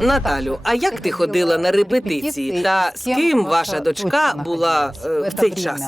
Наталю, а як ти ходила на репетиції? Та з ким ваша дочка була е, в цей час?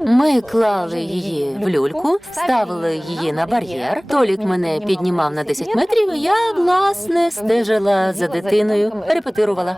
Ми клали її в люльку, ставили її на бар'єр. Толік мене піднімав на 10 метрів. Я власне стежила за дитиною, репетирувала.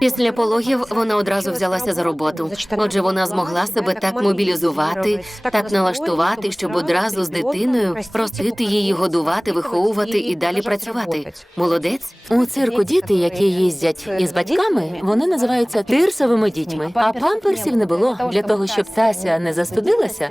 Після пологів вона одразу взялася за роботу. Отже, вона змогла себе так мобілізувати, так налаштувати, щоб одразу з дитиною просити її годувати, виховувати і далі працювати. Молодець. У цирку діти, які їздять із батьками, вони називаються тирсовими дітьми. А памперсів не було для того, щоб Тася не застудилася.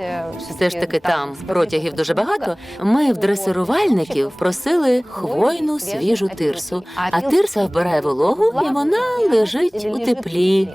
Все ж таки там протягів дуже багато. Ми в дресирувальників просили хвойну свіжу тирсу. А тирса вбирає вологу, і вона лежить у теплі.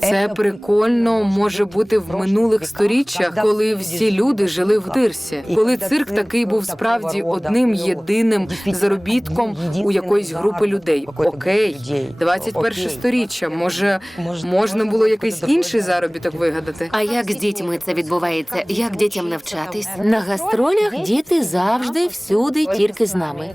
Це прикольно може бути в минулих сторіччях, коли всі люди жили в дирсі, коли цирк такий був справді одним єдиним заробітком у якоїсь групи людей. Окей, 21 сторіччя. Може, можна було якийсь інший заробіток вигадати? А як з дітьми це відбувається? Як дітям навчатись? На гастролях діти завжди всюди тільки з нами.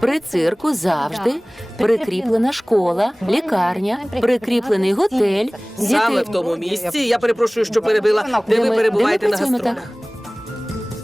При цирку завжди прикріплена школа, лікарня, прикріплений готель. Саме в тому місці, я перепрошую, що перебила, де ви перебуваєте на гастролях.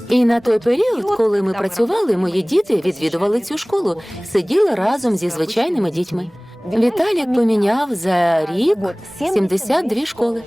І на той період, коли ми працювали, мої діти відвідували цю школу, сиділи разом зі звичайними дітьми. Віталік поміняв за рік 72 школи.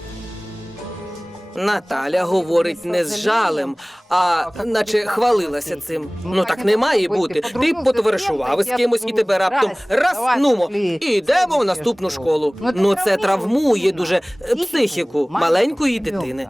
Наталя говорить не з жалем, а наче хвалилася цим. Ну так не має бути. Ти потоваришував із кимось і тебе раптом раз нумо і йдемо в наступну школу. Ну це травмує дуже психіку маленької дитини.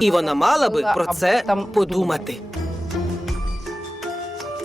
І вона мала би про це подумати.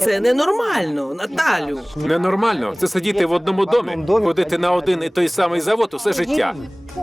Це ненормально, Наталю. Ненормально це сидіти в одному домі, ходити на один і той самий завод усе життя.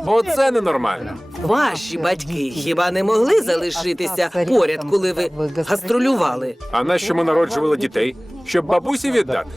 Оце ненормально. Ваші батьки хіба не могли залишитися поряд, коли ви гастролювали? А нащо ми народжували дітей? Щоб бабусі віддати?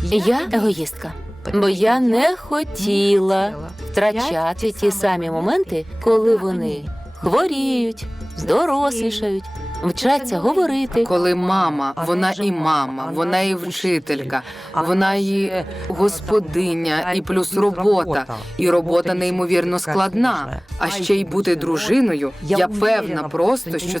Я егоїстка, бо я не хотіла втрачати ті самі моменти, коли вони хворіють, дорослішають, вчаться говорити. Коли мама, вона і мама, вона і вчителька, вона і господиня, і плюс робота. І робота неймовірно складна. А ще й бути дружиною. Я певна просто, що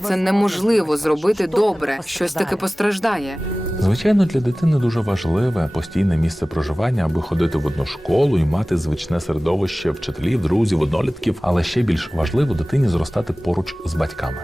це неможливо зробити добре. Щось таке постраждає. Звичайно, для дитини дуже важливе постійне місце проживання, аби ходити в одну школу і мати звичне середовище вчителів, друзів, однолітків. Але ще більш важливо дитині зростати поруч з батьками.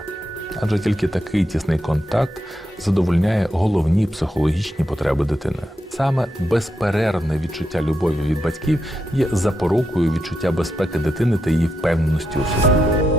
Адже тільки такий тісний контакт задовольняє головні психологічні потреби дитини. Саме безперервне відчуття любові від батьків є запорукою відчуття безпеки дитини та її впевненості у собі.